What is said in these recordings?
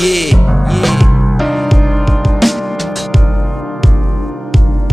Yeah, yeah.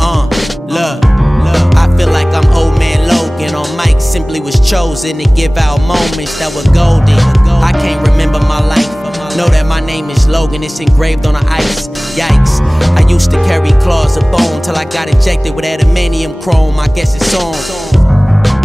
Uh, look, look. I feel like I'm old man Logan on mic. Simply was chosen to give out moments that were golden. I can't remember my life. Know that my name is Logan, it's engraved on the ice. Yikes. I used to carry claws of bone till I got ejected with adamantium chrome. I guess it's on.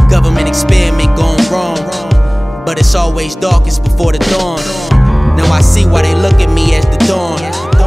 Government experiment gone wrong. But it's always darkest before the dawn. I see why they look at me as the dawn.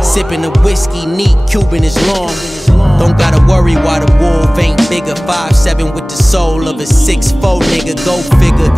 Sipping the whiskey, neat, Cuban is long. Don't gotta worry why the wolf ain't bigger. Five seven with the soul of a six four nigga. Go figure.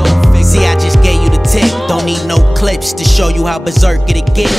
See, I just gave you the tip. Don't need no clips to show you how berserk it get.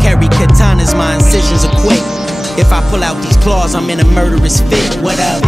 Carry katanas, my incisions are quick. If I pull out these claws, I'm in a murderous fit. What up?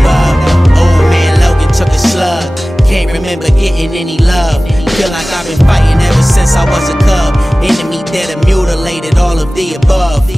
Old man Logan took a slug. Can't remember getting any love. Feel like I've been fighting ever since I was a cub. Enemy dead and mutilated, all of the above.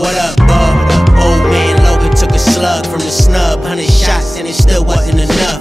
What up, bub? Old man Logan took a slug from the snub. Hundred shots and it still wasn't enough.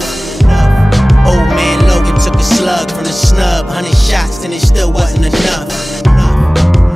Old man Logan took a slug from the snub. Hundred shots and it still wasn't enough.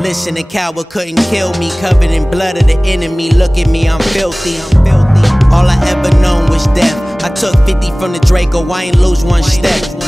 Listen, a coward couldn't kill me. Covered in blood of the enemy. Look at me, I'm filthy. I'm filthy. All I ever known was death. I took 50 from the Draco, I ain't lose one step.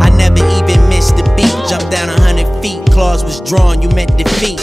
I never even missed the beat. Jumped down a hundred feet, claws was drawn, you met defeat.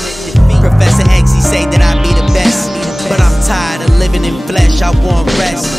Professor X, he say that I be the best. But I'm tired of living in flesh, I want rest.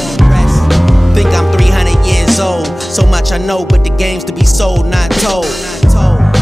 Think I'm 300 years old. So much I know, but the game's to be sold, not told.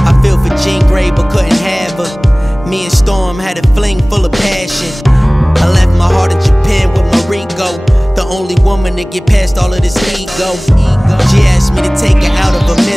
I feel for Jean Grey, but couldn't have her. Me and Storm had a fling full of passion. I left my heart in Japan with Mariko. The only woman to get past all of this ego.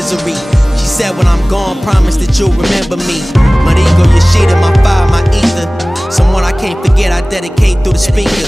Misery. She said, When I'm gone, promise that you'll remember me. Mariko Yoshida, my fire, my ether. Someone I can't forget, I dedicate through the speaker.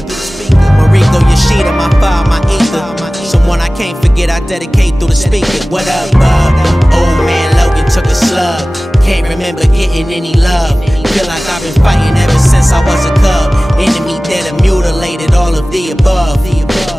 Mariko Yoshida, my fire, my ether. Someone I can't forget, I dedicate through the speaker. What up, bub? Old man Logan took a slug. Can't remember getting any love. Feel like I've been fighting ever since I was a cub. Enemy dead and mutilated, all of the above.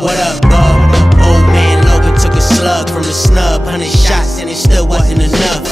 What up, bub? Slug from the snub. Hundred shots and it still wasn't enough.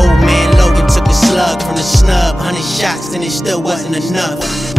Old man Logan took a slug from the snub. Hundred shots and it still wasn't enough.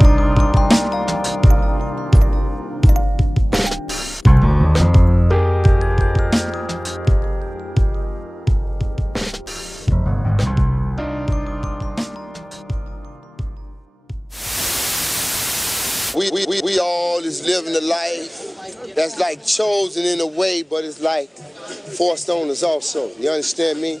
We, we, we, we all is living a life that's like chosen in a way, but it's like forced on us also. You understand me?